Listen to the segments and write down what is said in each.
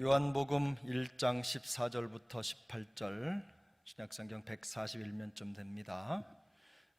요한복음 1장 14절부터 18절 신약성경 141면쯤 됩니다.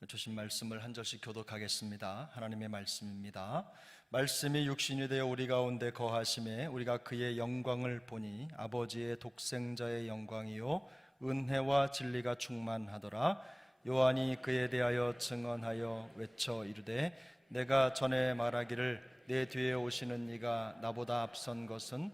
주신 말씀을 한 절씩 교독하겠습니다. 하나님의 말씀입니다. 말씀이 육신이 되어 우리 가운데 거하심에 우리가 그의 영광을 보니 아버지의 독생자의 영광이요 은혜와 진리가 충만하더라. 요한이 그에 대하여 증언하여 외쳐 이르되 내가 전에 말하기를 내 뒤에 오시는 이가 나보다 앞선 것은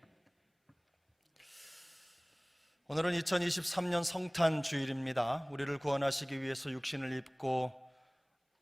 오늘은 2023년 성탄 주일입니다. 우리를 구원하시기 위해서 육신을 입고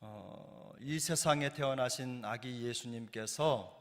어, 이 세상에 태어나신 아기 예수님께서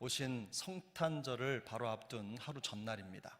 오신 성탄절을 바로 앞둔 하루 전날입니다.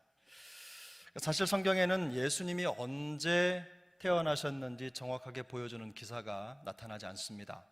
사실 성경에는 예수님이 언제 태어나셨는지 정확하게 보여주는 기사가 나타나지 않습니다.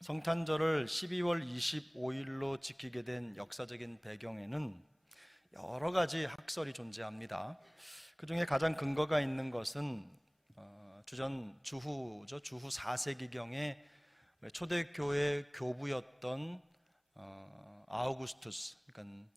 성탄절을 12월 25일로 지키게 된 역사적인 배경에는 여러 가지 학설이 존재합니다. 그 중에 가장 근거가 있는 것은 어, 주전 주후죠 주후 4세기경에 초대교회 교부였던 어, 아우구스투스, 그러니까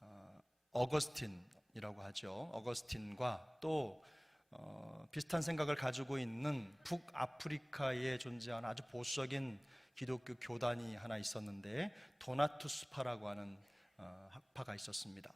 어, 어거스틴이라고 하죠. 어거스틴과 또 어, 비슷한 생각을 가지고 있는 북아프리카에 존재하는 아주 보수적인 기독교 교단이 하나 있었는데 도나투스파라고 하는 어, 학파가 있었습니다.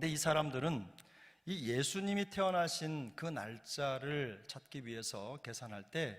근데 이 사람들은 이 예수님이 태어나신 그 날짜를 찾기 위해서 계산할 때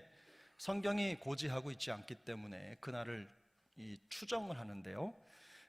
성경이 고지하고 있지 않기 때문에 그날을 이 추정을 하는데요.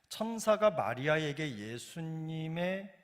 천사가 마리아에게 예수님의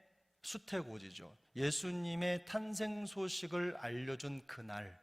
수태고지죠. 예수님의 탄생 소식을 알려준 그날,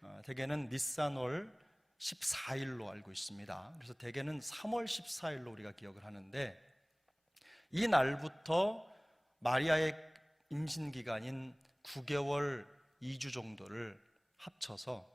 어, 대개는 니산월 14일로 알고 있습니다. 그래서 대개는 3월 14일로 우리가 기억을 하는데 이 날부터 마리아의 임신 기간인 9개월 2주 정도를 합쳐서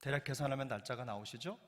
대략 계산하면 날짜가 나오시죠?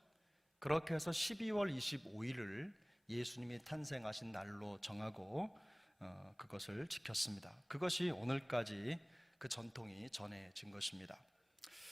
그렇게 해서 12월 25일을 예수님이 탄생하신 날로 정하고 어, 그것을 지켰습니다. 그것이 오늘까지 그 전통이 전해진 것입니다.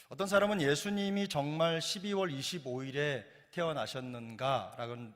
어떤 사람은 예수님이 정말 12월 25일에 태어나셨는가라는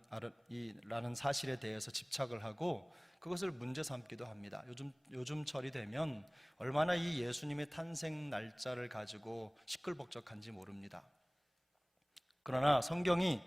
라는 사실에 대해서 집착을 하고 그것을 문제 삼기도 합니다. 요즘 요즘철이 되면 얼마나 이 예수님의 탄생 날짜를 가지고 시끌벅적한지 모릅니다. 그러나 성경이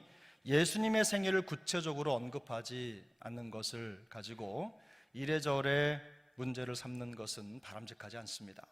예수님의 생일을 구체적으로 언급하지 않는 것을 가지고 이래저래 문제를 삼는 것은 바람직하지 않습니다.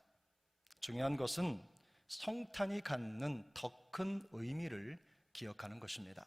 중요한 것은 성탄이 갖는 더 큰 의미를 기억하는 것입니다.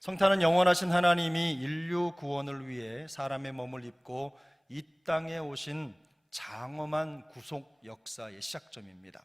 성탄은 영원하신 하나님이 인류 구원을 위해 사람의 몸을 입고 이 땅에 오신 장엄한 구속 역사의 시작점입니다.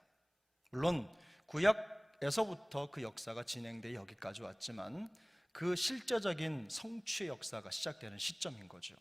물론 구약에서부터 그 역사가 진행돼 여기까지 왔지만 그 실제적인 성취의 역사가 시작되는 시점인 거죠.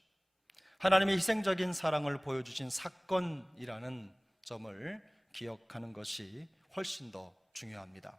하나님의 희생적인 사랑을 보여주신 사건이라는 점을 기억하는 것이 훨씬 더 중요합니다.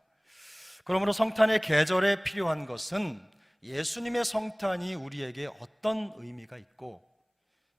그러므로 성탄의 계절에 필요한 것은 예수님의 성탄이 우리에게 어떤 의미가 있고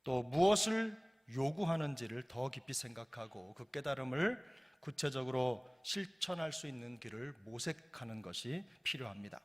또 무엇을 요구하는지를 더 깊이 생각하고 그 깨달음을 구체적으로 실천할 수 있는 길을 모색하는 것이 필요합니다.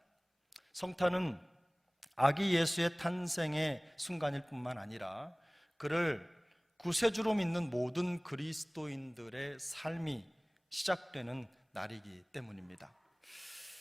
성탄은 아기 예수의 탄생의 순간일 뿐만 아니라 그를 구세주로 믿는 모든 그리스도인들의 삶이 시작되는 날이기 때문입니다.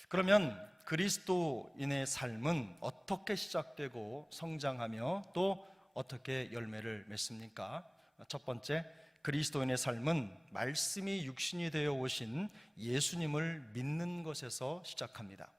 그러면 그리스도인의 삶은 어떻게 시작되고 성장하며 또 어떻게 열매를 맺습니까? 첫 번째, 그리스도인의 삶은 말씀이 육신이 되어 오신 예수님을 믿는 것에서 시작합니다.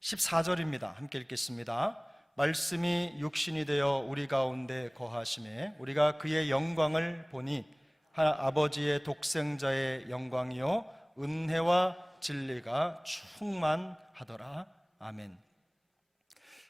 14절입니다. 함께 읽겠습니다. 말씀이 육신이 되어 우리 가운데 거하심에 우리가 그의 영광을 보니 아버지의 독생자의 영광이요 은혜와 진리가 충만하더라. 아멘.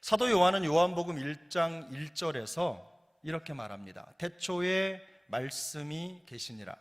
사도 요한은 요한복음 1장 1절에서 이렇게 말합니다. 태초에 말씀이 계시니라.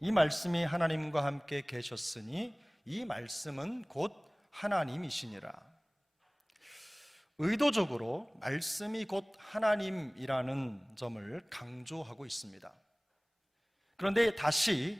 이 말씀이 하나님과 함께 계셨으니 이 말씀은 곧 하나님이시니라. 의도적으로 말씀이 곧 하나님이라는 점을 강조하고 있습니다. 그런데 다시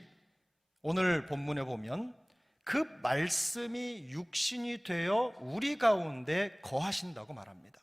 오늘 본문에 보면 그 말씀이 육신이 되어 우리 가운데 거하신다고 말합니다.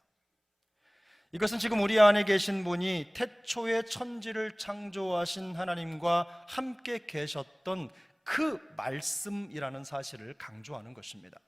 이것은 지금 우리 안에 계신 분이 태초에 천지를 창조하신 하나님과 함께 계셨던 그 말씀이라는 사실을 강조하는 것입니다.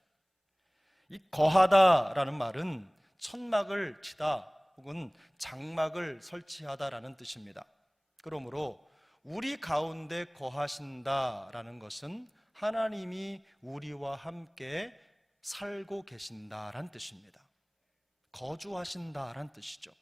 이 거하다라는 말은 천막을 치다 혹은 장막을 설치하다라는 뜻입니다. 그러므로 우리 가운데 거하신다라는 것은 하나님이 우리와 함께 살고 계신다라는 뜻입니다. 거주하신다라는 뜻이죠.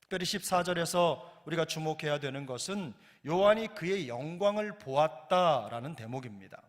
특별히 14절에서 우리가 주목해야 되는 것은 요한이 그의 영광을 보았다라는 대목입니다.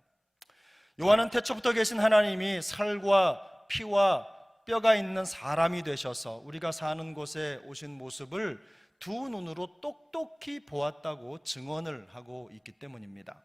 요한은 태초부터 계신 하나님이 살과 피와 뼈가 있는 사람이 되셔서 우리가 사는 곳에 오신 모습을 두 눈으로 똑똑히 보았다고 증언을 하고 있기 때문입니다.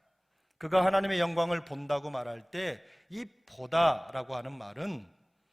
그가 하나님의 영광을 본다고 말할 때 이 보다라고 하는 말은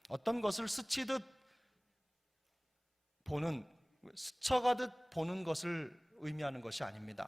어떤 것을 스치듯 보는 스쳐가듯 보는 것을 의미하는 것이 아닙니다.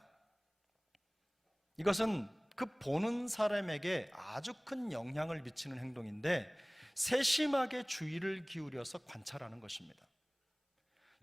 이것은 그 보는 사람에게 아주 큰 영향을 미치는 행동인데 세심하게 주의를 기울여서 관찰하는 것입니다.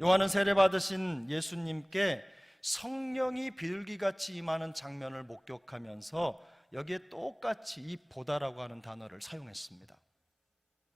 요한은 세례 받으신 예수님께 성령이 비둘기같이 임하는 장면을 목격하면서 여기에 똑같이 이 보다라고 하는 단어를 사용했습니다.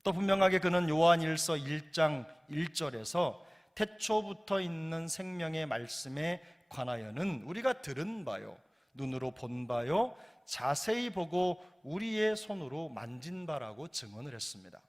또 분명하게 그는 요한일서 1장 1절에서 태초부터 있는 생명의 말씀에 관하여는 우리가 들은 바요, 눈으로 본 바요, 자세히 보고 우리의 손으로 만진 바라고 증언을 했습니다.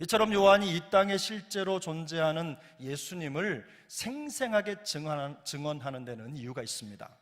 이처럼 요한이 이 땅에 실제로 존재하는 예수님을 생생하게 증언하는 데는 이유가 있습니다.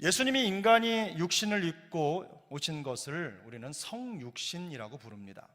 예수님이 인간이 육신을 입고 오신 것을 우리는 성육신이라고 부릅니다.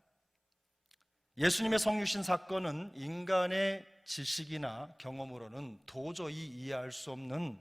예수님의 성육신 사건은 인간의 지식이나 경험으로는 도저히 이해할 수 없는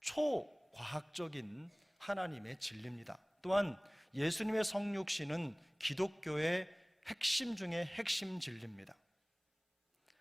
초과학적인 하나님의 진리입니다. 또한 예수님의 성육신은 기독교의 핵심 중의 핵심 진리입니다.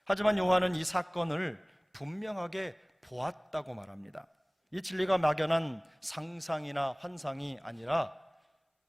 하지만 요한은 이 사건을 분명하게 보았다고 말합니다. 이 진리가 막연한 상상이나 환상이 아니라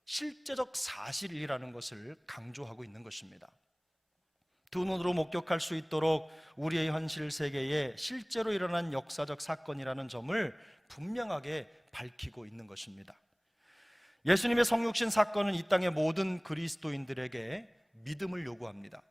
실제적 사실이라는 것을 강조하고 있는 것입니다. 두 눈으로 목격할 수 있도록 우리의 현실 세계에 실제로 일어난 역사적 사건이라는 점을 분명하게 밝히고 있는 것입니다. 예수님의 성육신 사건은 이 땅의 모든 그리스도인들에게 믿음을 요구합니다.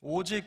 오직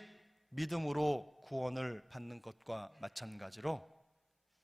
믿음으로 구원을 받는 것과 마찬가지로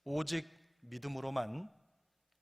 오직 믿음으로만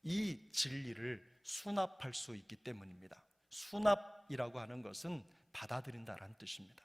이 진리를 수납할 수 있기 때문입니다. 수납이라고 하는 것은 받아들인다라는 뜻입니다.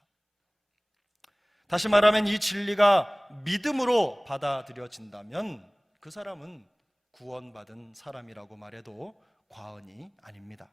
다시 말하면 이 진리가 믿음으로 받아들여진다면 그 사람은 구원받은 사람이라고 말해도 과언이 아닙니다.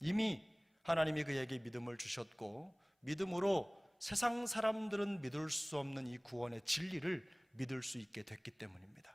이미 하나님이 그에게 믿음을 주셨고 믿음으로 세상 사람들은 믿을 수 없는 이 구원의 진리를 믿을 수 있게 됐기 때문입니다.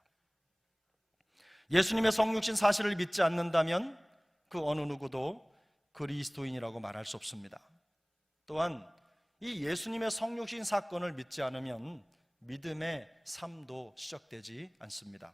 예수님의 성육신 사실을 믿지 않는다면 그 어느 누구도 그리스도인이라고 말할 수 없습니다. 또한 이 예수님의 성육신 사건을 믿지 않으면 믿음의 삶도 시작되지 않습니다.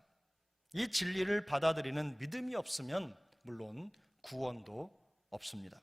이 진리를 받아들이는 믿음이 없으면 물론 구원도 없습니다.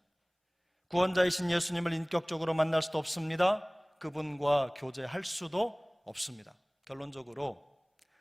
구원자이신 예수님을 인격적으로 만날 수도 없습니다. 그분과 교제할 수도 없습니다. 결론적으로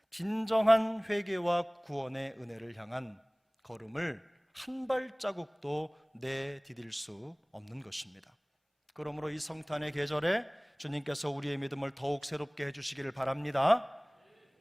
진정한 회개와 구원의 은혜를 향한 걸음을 한 발자국도 내디딜 수 없는 것입니다. 그러므로 이 성탄의 계절에 주님께서 우리의 믿음을 더욱 새롭게 해주시기를 바랍니다.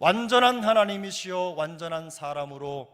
완전한 하나님이시여 완전한 사람으로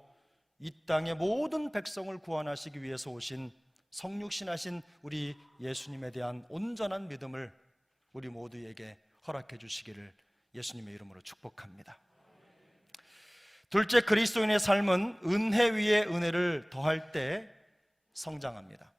이 땅의 모든 백성을 구원하시기 위해서 오신 성육신하신 우리 예수님에 대한 온전한 믿음을 우리 모두에게 허락해 주시기를 예수님의 이름으로 축복합니다. 둘째 그리스도인의 삶은 은혜 위에 은혜를 더할 때 성장합니다.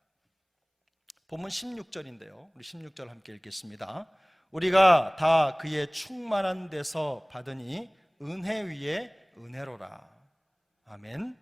본문 16절인데요. 우리 16절 함께 읽겠습니다. 우리가 다 그의 충만한 데서 받으니 은혜 위에 은혜로라. 아멘.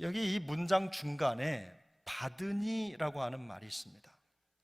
여기 이 문장 중간에 받으니라고 하는 말이 있습니다.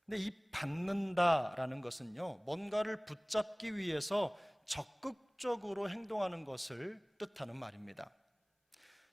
근데 이 받는다라는 것은요, 뭔가를 붙잡기 위해서 적극적으로 행동하는 것을 뜻하는 말입니다.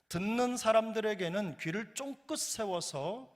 듣는 사람들에게는 귀를 쫑긋 세워서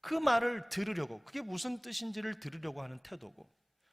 그 말을 들으려고, 그게 무슨 뜻인지를 들으려고 하는 태도고,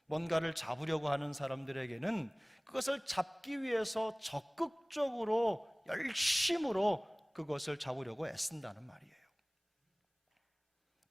뭔가를 잡으려고 하는 사람들에게는 그것을 잡기 위해서 적극적으로 열심으로 그것을 잡으려고 애쓴다는 말이에요.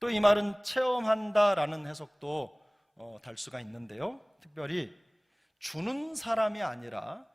또 이 말은 체험한다라는 해석도 어, 달 수가 있는데요. 특별히 주는 사람이 아니라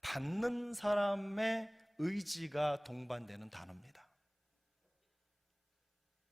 받는 사람의 의지가 동반되는 단어입니다.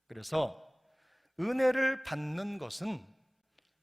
그래서 은혜를 받는 것은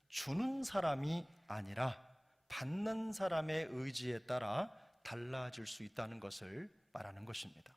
주는 사람이 아니라 받는 사람의 의지에 따라 달라질 수 있다는 것을 말하는 것입니다.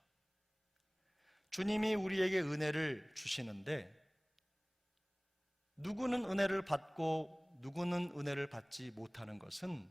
주님이 우리에게 은혜를 주시는데 누구는 은혜를 받고 누구는 은혜를 받지 못하는 것은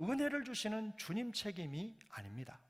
은혜를 주시는 주님 책임이 아닙니다.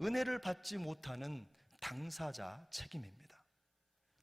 은혜를 받지 못하는 당사자 책임입니다.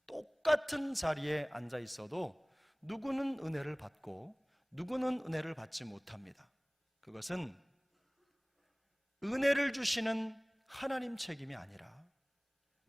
똑같은 자리에 앉아 있어도 누구는 은혜를 받고 누구는 은혜를 받지 못합니다. 그것은 은혜를 주시는 하나님 책임이 아니라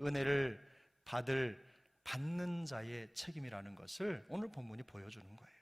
은혜를 받을 받는 자의 책임이라는 것을 오늘 본문이 보여주는 거예요.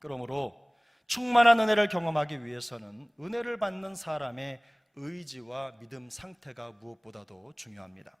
그러므로 충만한 은혜를 경험하기 위해서는 은혜를 받는 사람의 의지와 믿음 상태가 무엇보다도 중요합니다.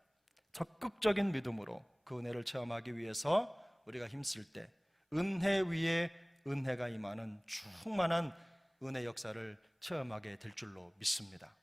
적극적인 믿음으로 그 은혜를 체험하기 위해서 우리가 힘쓸 때 은혜 위에 은혜가 임하는 충만한 은혜 역사를 체험하게 될 줄로 믿습니다.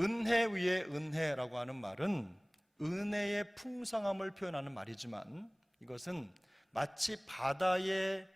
은혜 위에 은혜라고 하는 말은 은혜의 풍성함을 표현하는 말이지만 이것은 마치 바다의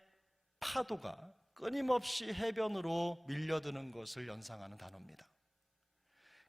파도가 끊임없이 해변으로 밀려드는 것을 연상하는 단어입니다.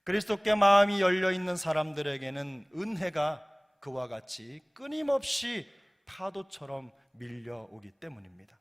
그리스도께 마음이 열려 있는 사람들에게는 은혜가 그와 같이 끊임없이 파도처럼 밀려오기 때문입니다.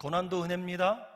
고난도 은혜입니다.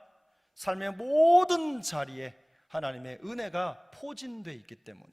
삶의 모든 자리에 하나님의 은혜가 포진되어 있기 때문에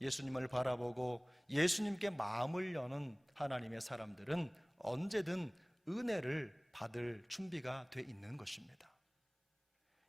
예수님을 바라보고 예수님께 마음을 여는 하나님의 사람들은 언제든 은혜를 받을 준비가 돼 있는 것입니다.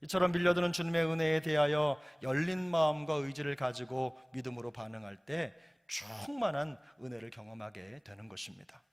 이처럼 밀려드는 주님의 은혜에 대하여 열린 마음과 의지를 가지고 믿음으로 반응할 때 충만한 은혜를 경험하게 되는 것입니다.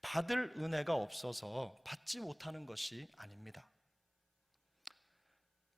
받을 은혜가 없어서 받지 못하는 것이 아닙니다.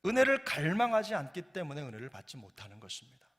은혜를 갈망하지 않기 때문에 은혜를 받지 못하는 것입니다.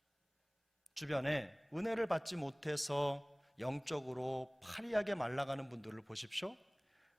주변에 은혜를 받지 못해서 영적으로 파리하게 말라가는 분들을 보십시오.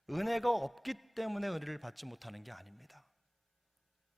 은혜가 없기 때문에 은혜를 받지 못하는 게 아닙니다.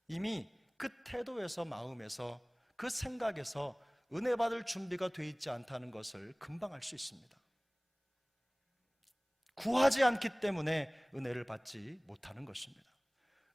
이미 그 태도에서 마음에서 그 생각에서 은혜 받을 준비가 돼 있지 않다는 것을 금방 알 수 있습니다. 구하지 않기 때문에 은혜를 받지 못하는 것입니다.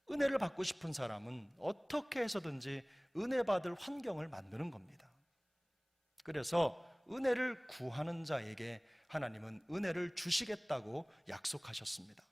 은혜를 받고 싶은 사람은 어떻게 해서든지 은혜 받을 환경을 만드는 겁니다. 그래서 은혜를 구하는 자에게 하나님은 은혜를 주시겠다고 약속하셨습니다.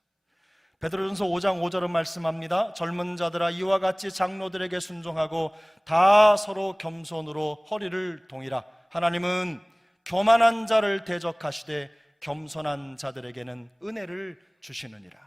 베드로전서 5장 5절은 말씀합니다. 젊은 자들아 이와 같이 장로들에게 순종하고 다 서로 겸손으로 허리를 동이라. 하나님은 교만한 자를 대적하시되 겸손한 자들에게는 은혜를 주시느니라.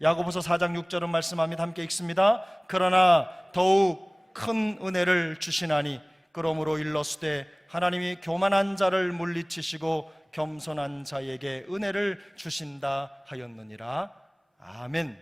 야고보서 4장 6절은 말씀합니다. 함께 읽습니다. 그러나 더욱 큰 은혜를 주시나니 그러므로 일러스되 하나님이 교만한 자를 물리치시고 겸손한 자에게 은혜를 주신다 하였느니라. 아멘.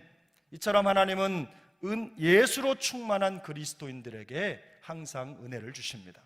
이처럼 하나님은 은 예수로 충만한 그리스도인들에게 항상 은혜를 주십니다.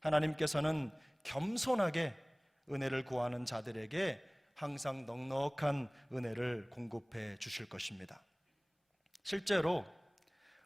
하나님께서는 겸손하게 은혜를 구하는 자들에게 항상 넉넉한 은혜를 공급해 주실 것입니다. 실제로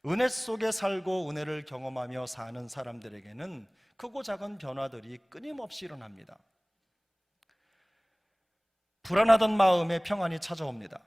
은혜 속에 살고 은혜를 경험하며 사는 사람들에게는 크고 작은 변화들이 끊임없이 일어납니다. 불안하던 마음에 평안이 찾아옵니다.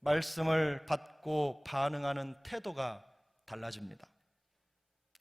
말씀을 받고 반응하는 태도가 달라집니다.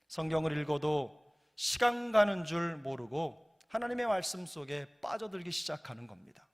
성경을 읽어도 시간 가는 줄 모르고 하나님의 말씀 속에 빠져들기 시작하는 겁니다.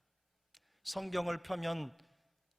성경을 펴면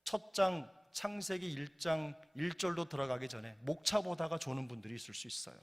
첫 장 창세기 1장 1절로 들어가기 전에 목차 보다가 조는 분들이 있을 수 있어요.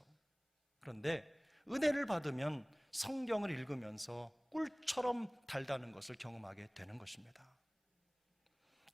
그런데 은혜를 받으면 성경을 읽으면서 꿀처럼 달다는 것을 경험하게 되는 것입니다.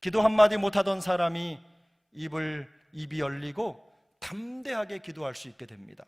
기도 한마디 못하던 사람이 입을 입이 열리고 담대하게 기도할 수 있게 됩니다.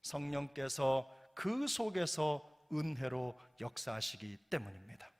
성령께서 그 속에서 은혜로 역사하시기 때문입니다.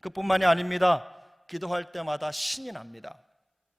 그뿐만이 아닙니다. 기도할 때마다 신이 납니다.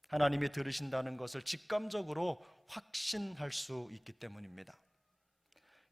하나님이 들으신다는 것을 직감적으로 확신할 수 있기 때문입니다.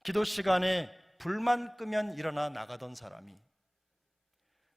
기도 시간에 불만 끄면 일어나 나가던 사람이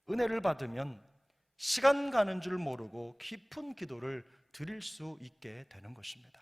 은혜를 받으면 시간 가는 줄 모르고 깊은 기도를 드릴 수 있게 되는 것입니다.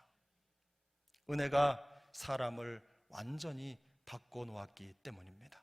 은혜가 사람을 완전히 바꿔 놓았기 때문입니다.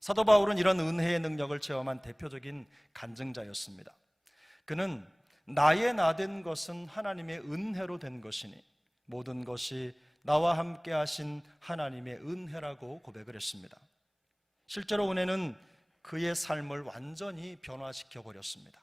사도 바울은 이런 은혜의 능력을 체험한 대표적인 간증자였습니다. 그는 나의 나 된 것은 하나님의 은혜로 된 것이니 모든 것이 나와 함께 하신 하나님의 은혜라고 고백을 했습니다. 실제로 은혜는 그의 삶을 완전히 변화시켜 버렸습니다.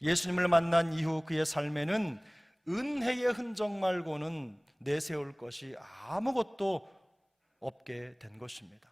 예수님을 만난 이후 그의 삶에는 은혜의 흔적 말고는 내세울 것이 아무것도 없게 된 것입니다.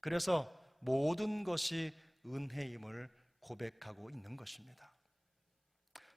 그래서 모든 것이 은혜임을 고백하고 있는 것입니다.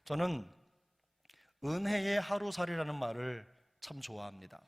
저는 은혜의 하루살이라는 말을 참 좋아합니다.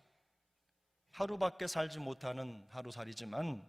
하루밖에 살지 못하는 하루살이지만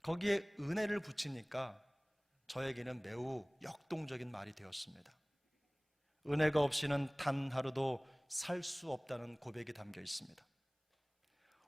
거기에 은혜를 붙이니까 저에게는 매우 역동적인 말이 되었습니다. 은혜가 없이는 단 하루도 살 수 없다는 고백이 담겨 있습니다.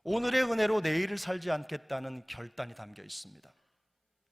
오늘의 은혜로 내일을 살지 않겠다는 결단이 담겨 있습니다.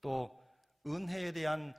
또 은혜에 대한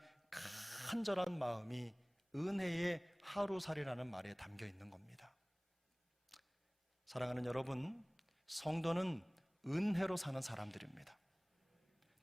간절한 마음이 은혜의 하루살이라는 말에 담겨 있는 겁니다. 사랑하는 여러분, 성도는 은혜로 사는 사람들입니다.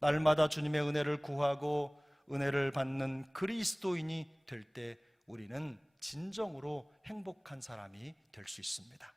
날마다 주님의 은혜를 구하고 은혜를 받는 그리스도인이 될 때 우리는 진정으로 행복한 사람이 될 수 있습니다.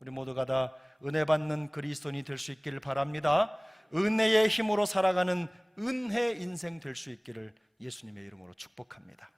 우리 모두가 다 은혜 받는 그리스도인이 될 수 있기를 바랍니다. 은혜의 힘으로 살아가는 은혜 인생 될 수 있기를 예수님의 이름으로 축복합니다.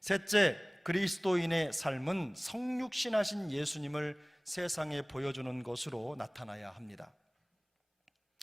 셋째, 그리스도인의 삶은 성육신하신 예수님을 세상에 보여주는 것으로 나타나야 합니다.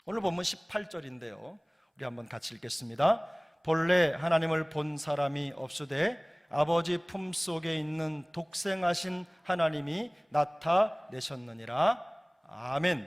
오늘 본문 18절인데요. 우리 한번 같이 읽겠습니다. 본래 하나님을 본 사람이 없으되 아버지 품 속에 있는 독생하신 하나님이 나타내셨느니라. 아멘.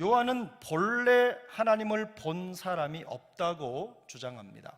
요한은 본래 하나님을 본 사람이 없다고 주장합니다.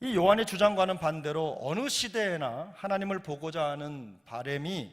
이 요한의 주장과는 반대로 어느 시대에나 하나님을 보고자 하는 바램이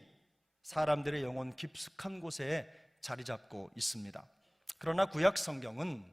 사람들의 영혼 깊숙한 곳에 자리 잡고 있습니다. 그러나 구약 성경은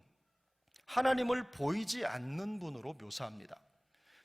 하나님을 보이지 않는 분으로 묘사합니다.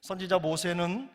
선지자 모세는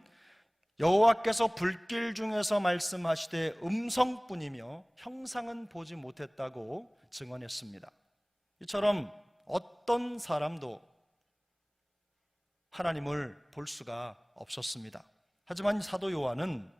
여호와께서 불길 중에서 말씀하시되 음성뿐이며 형상은 보지 못했다고 증언했습니다. 이처럼 어떤 사람도 하나님을 볼 수가 없었습니다. 하지만 사도 요한은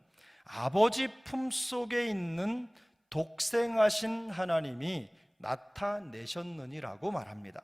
아버지 품 속에 있는 독생하신 하나님이 나타내셨느니라고 말합니다.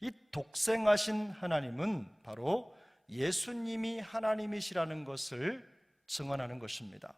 이 독생하신 하나님은 바로 예수님이 하나님이시라는 것을 증언하는 것입니다.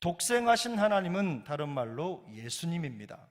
독생하신 하나님은 다른 말로 예수님입니다.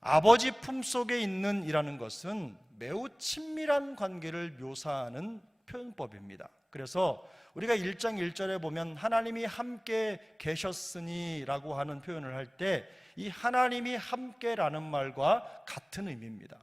아버지 품 속에 있는 이라는 것은 매우 친밀한 관계를 묘사하는 표현법입니다. 그래서 우리가 1장 1절에 보면 하나님이 함께 계셨으니라고 하는 표현을 할 때 이 하나님이 함께라는 말과 같은 의미입니다.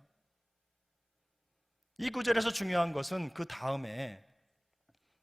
이 구절에서 중요한 것은 그 다음에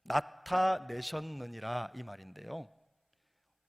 나타내셨느니라 이 말인데요.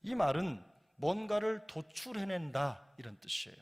이 말은 뭔가를 도출해낸다 이런 뜻이에요.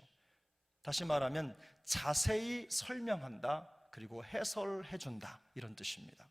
다시 말하면 자세히 설명한다 그리고 해설해 준다 이런 뜻입니다.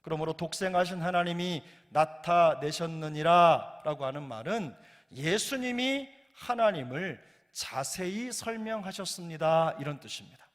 그러므로 독생하신 하나님이 나타내셨느니라 라고 하는 말은 예수님이 하나님을 자세히 설명하셨습니다 이런 뜻입니다.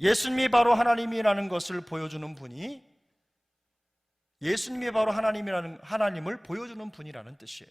예수님이 바로 하나님이라는 것을 보여주는 분이 예수님이 바로 하나님이라는 하나님을 보여주는 분이라는 뜻이에요.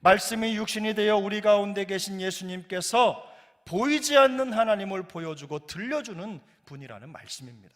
말씀이 육신이 되어 우리 가운데 계신 예수님께서 보이지 않는 하나님을 보여주고 들려주는 분이라는 말씀입니다.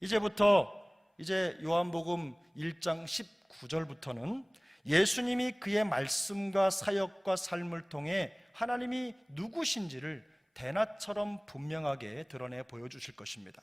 이제부터 이제 요한복음 1장 19절부터는 예수님이 그의 말씀과 사역과 삶을 통해 하나님이 누구신지를 대낮처럼 분명하게 드러내 보여주실 것입니다.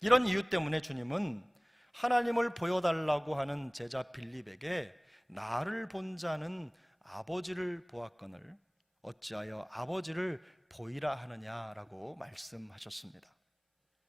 이런 이유 때문에 주님은 하나님을 보여달라고 하는 제자 빌립에게 나를 본 자는 아버지를 보았거늘 어찌하여 아버지를 보이라 하느냐라고 말씀하셨습니다.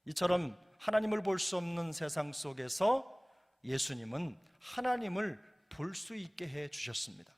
이처럼 하나님을 볼 수 없는 세상 속에서 예수님은 하나님을 볼 수 있게 해 주셨습니다.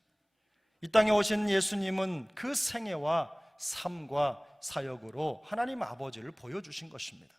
이 땅에 오신 예수님은 그 생애와 삶과 사역으로 하나님 아버지를 보여주신 것입니다.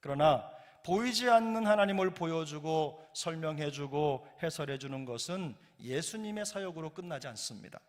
그러나 보이지 않는 하나님을 보여주고 설명해주고 해설해주는 것은 예수님의 사역으로 끝나지 않습니다.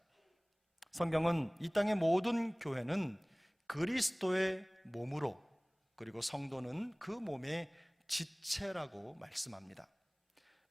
성경은 이 땅의 모든 교회는 그리스도의 몸으로 그리고 성도는 그 몸의 지체라고 말씀합니다.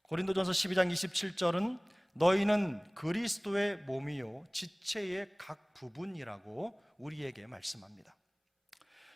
고린도전서 12장 27절은 너희는 그리스도의 몸이요 지체의 각 부분이라고 우리에게 말씀합니다.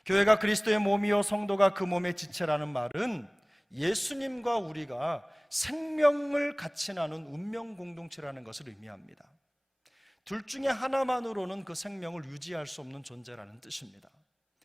교회가 그리스도의 몸이요 성도가 그 몸의 지체라는 말은 예수님과 우리가 생명을 같이 나눈 운명 공동체라는 것을 의미합니다. 둘 중에 하나만으로는 그 생명을 유지할 수 없는 존재라는 뜻입니다.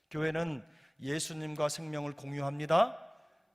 교회는 예수님과 생명을 공유합니다.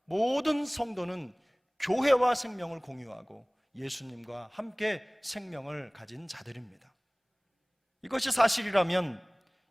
모든 성도는 교회와 생명을 공유하고 예수님과 함께 생명을 가진 자들입니다. 이것이 사실이라면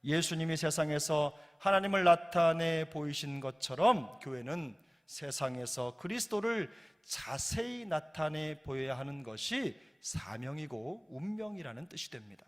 예수님이 세상에서 하나님을 나타내 보이신 것처럼 교회는 세상에서 그리스도를 자세히 나타내 보여야 하는 것이 사명이고 운명이라는 뜻이 됩니다.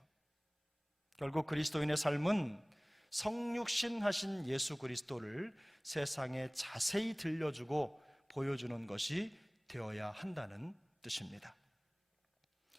결국 그리스도인의 삶은 성육신 하신 예수 그리스도를 세상에 자세히 들려주고 보여주는 것이 되어야 한다는 뜻입니다.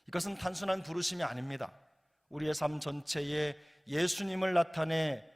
이것은 단순한 부르심이 아닙니다. 우리의 삶 전체에 예수님을 나타내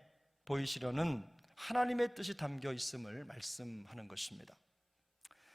보이시려는 하나님의 뜻이 담겨 있음을 말씀하는 것입니다.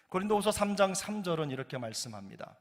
고린도후서 3장 3절은 이렇게 말씀합니다.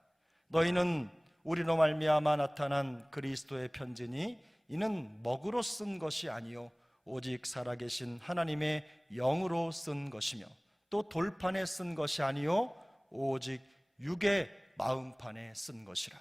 너희는 우리로 말미암아 나타난 그리스도의 편지니 이는 먹으로 쓴 것이 아니요 오직 살아계신 하나님의 영으로 쓴 것이며 또 돌판에 쓴 것이 아니요 오직 육의 마음판에 쓴 것이라.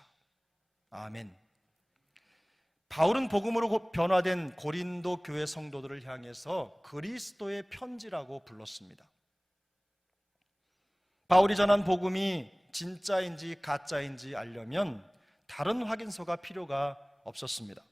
아멘. 바울은 복음으로 변화된 고린도 교회 성도들을 향해서 그리스도의 편지라고 불렀습니다. 바울이 전한 복음이 진짜인지 가짜인지 알려면 다른 확인서가 필요가 없었습니다.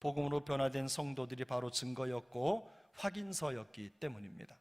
복음으로 변화된 성도들이 바로 증거였고 확인서였기 때문입니다.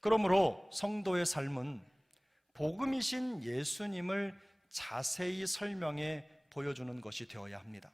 그러므로 성도의 삶은 복음이신 예수님을 자세히 설명해 보여주는 것이 되어야 합니다.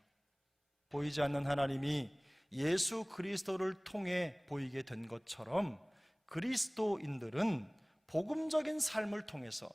보이지 않는 하나님이 예수 그리스도를 통해 보이게 된 것처럼 그리스도인들은 복음적인 삶을 통해서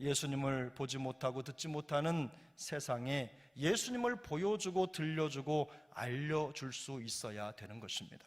예수님을 보지 못하고 듣지 못하는 세상에 예수님을 보여주고 들려주고 알려줄 수 있어야 되는 것입니다.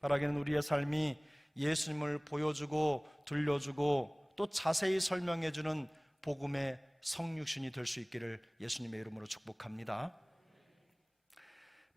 바라기는 우리의 삶이 예수님을 보여주고 들려주고 또 자세히 설명해주는 복음의 성육신이 될 수 있기를 예수님의 이름으로 축복합니다.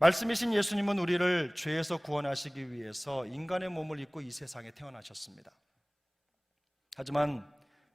말씀이신 예수님은 우리를 죄에서 구원하시기 위해서 인간의 몸을 입고 이 세상에 태어나셨습니다. 하지만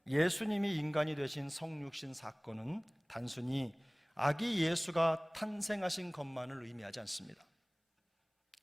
예수님이 인간이 되신 성육신 사건은 단순히 아기 예수가 탄생하신 것만을 의미하지 않습니다.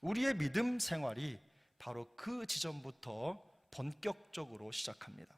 우리의 믿음 생활이 바로 그 지점부터 본격적으로 시작합니다.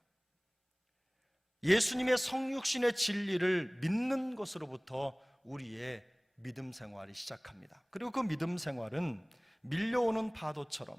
예수님의 성육신의 진리를 믿는 것으로부터 우리의 믿음 생활이 시작합니다. 그리고 그 믿음 생활은 밀려오는 파도처럼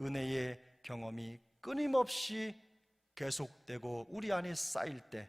은혜의 경험이 끊임없이 계속되고 우리 안에 쌓일 때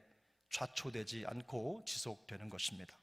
좌초되지 않고 지속되는 것입니다.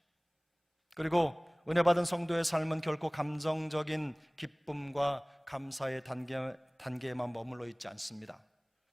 그리고 은혜 받은 성도의 삶은 결코 감정적인 기쁨과 감사의 단계, 단계에만 머물러 있지 않습니다.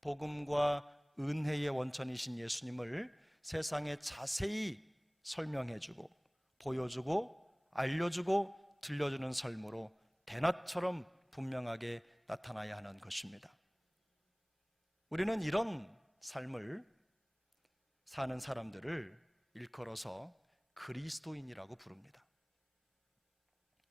복음과 은혜의 원천이신 예수님을 세상에 자세히 설명해주고 보여주고 알려주고 들려주는 삶으로 대낮처럼 분명하게 나타나야 하는 것입니다. 우리는 이런 삶을 사는 사람들을 일컬어서 그리스도인이라고 부릅니다.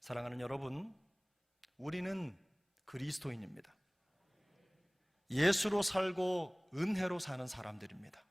사랑하는 여러분, 우리는 그리스도인입니다. 예수로 살고 은혜로 사는 사람들입니다.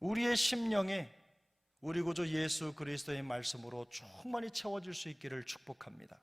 우리의 심령에 우리 구주 예수 그리스도의 말씀으로 충만히 채워질 수 있기를 축복합니다.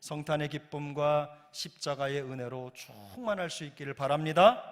성탄의 기쁨과 십자가의 은혜로 충만할 수 있기를 바랍니다.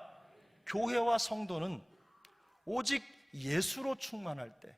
교회와 성도는 오직 예수로 충만할 때,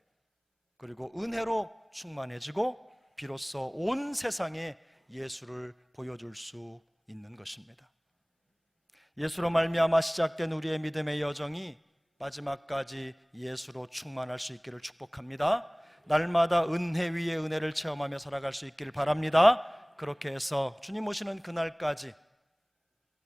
그리고 은혜로 충만해지고 비로소 온 세상에 예수를 보여줄 수 있는 것입니다. 예수로 말미암아 시작된 우리의 믿음의 여정이 마지막까지 예수로 충만할 수 있기를 축복합니다. 날마다 은혜 위에 은혜를 체험하며 살아갈 수 있기를 바랍니다. 그렇게 해서 주님 오시는 그날까지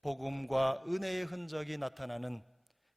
복음과 은혜의 흔적이 나타나는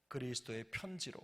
그리스도의 편지로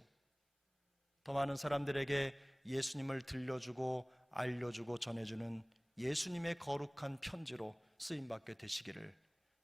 더 많은 사람들에게 예수님을 들려주고 알려주고 전해주는 예수님의 거룩한 편지로 쓰임받게 되시기를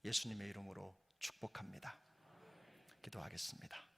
예수님의 이름으로 축복합니다. 기도하겠습니다.